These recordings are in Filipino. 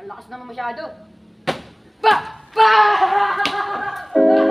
Ang lakas naman masyado. Ba! Ba!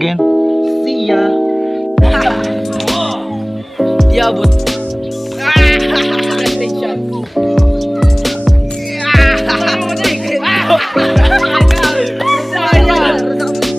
again. See ya. yeah, but.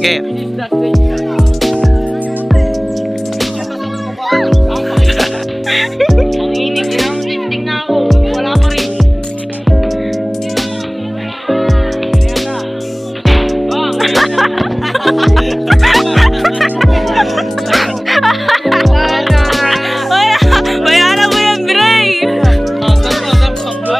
yeah.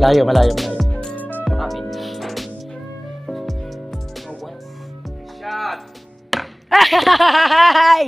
Layo, malayo, malayo. Ay!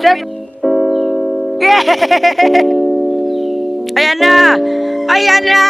Sab- Yeah! Ayan na! Ayan na!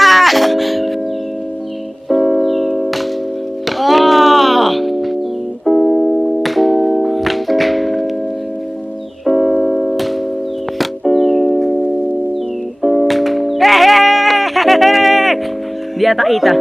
Di ata kita.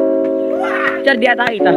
Sir, di ata kita.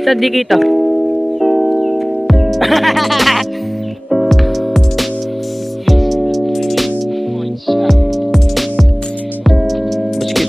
Sir, di kita. Basket.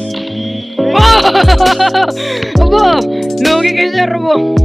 Aba! Lugi kay sir mo.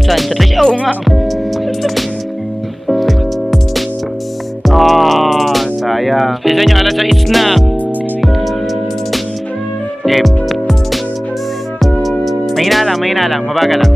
Saan? Sa tres? Oo nga. Sayang. Isa nyo alas sa isna. Game. Mahina lang, mahina lang. Mabagal lang.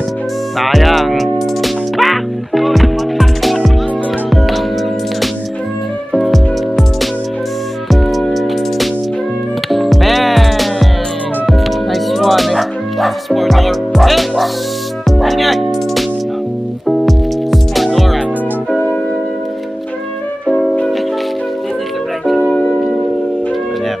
Ayan.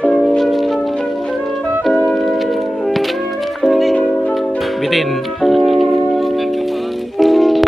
Bitin.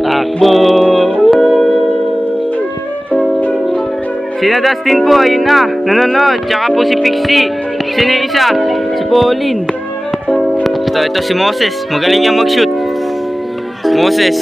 Takbo! Sina Dustin po, ayun na. Nanonood. Tsaka po si Pixie. Sino yung isa? Si Pauline. Ito, ito si Moses. Magaling yan mag-shoot. Moses.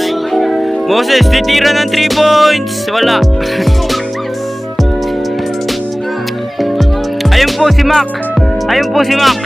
Moses, titira ng 3 points. Wala. ayun po si Mac. Ayun po si Mac.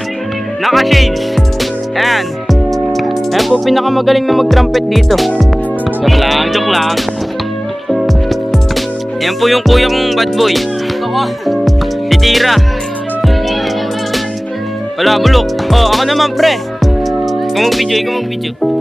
Naka-shades. Ayan. Ayan po pinakamagaling na mag-trumpet dito. Joke lang, joke lang. Ayan po yung kuya kong bad boy. Titira. Wala, bulok. Oh, ako naman, pre. Ikaw mag-video, ikaw mag-video.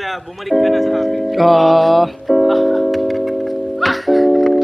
Isda, bumalik ka na sa akin.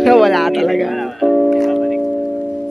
Oh. Wala talaga. Bumalik.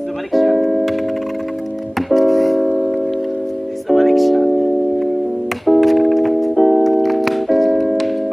Bumalik siya. Bumalik siya.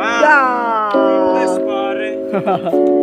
Pa! Yes, pare.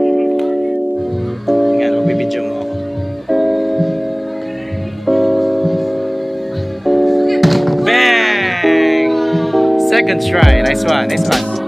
Second try. Nice one, nice one.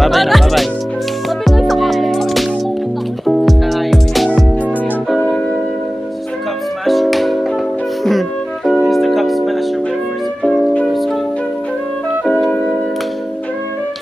First spin.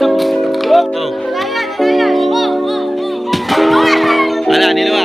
Oh. Wala niluwa.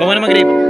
Mo na mag-rape.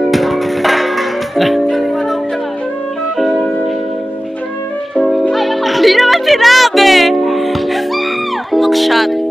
Sinabi! Look shot.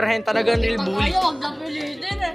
Terhen talaga real bully. Ayaw, wag lang pilitin eh.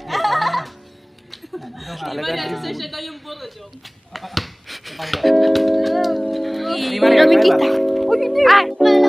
Maraming kita. Ay, wala walang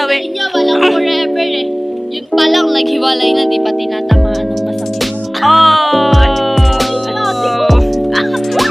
sabi. Inyo, walang forever eh. Yun pa lang, naghiwalay na, di pa tinatamaan ng masakit. Oh!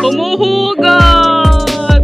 Humuhugot!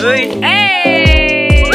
Uy! Hey!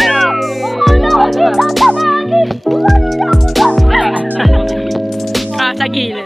Ah, sa gilid.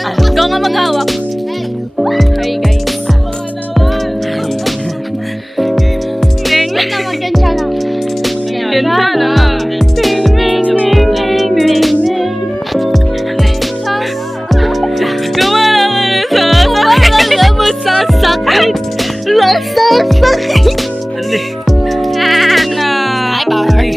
Ikaw nga maghawak.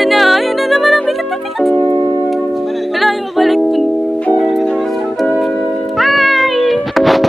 Wala na, ayun na naman ang bigat na bigat. Wala, yung mabalik po. Hi!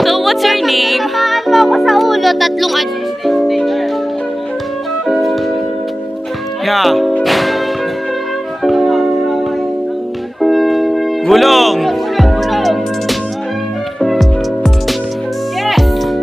So, what's your name? tamaan mo ako sa ulo, tatlong assist. Yeah. Gulong!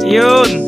Yes!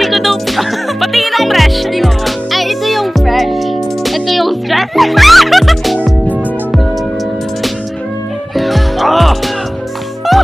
Hindi ko daw... Pati yun ang fresh. Ay, ito yung fresh. Ito yung fresh. ah! Ah!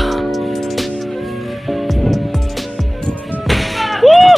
Oh!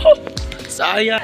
Oh! Sayang.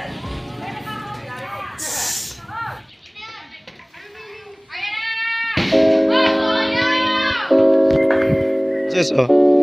Yes, oh.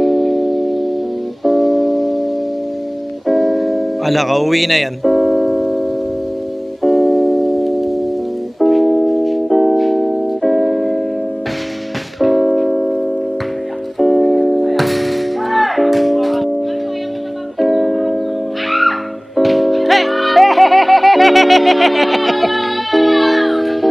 Ala ka, uwi na yan.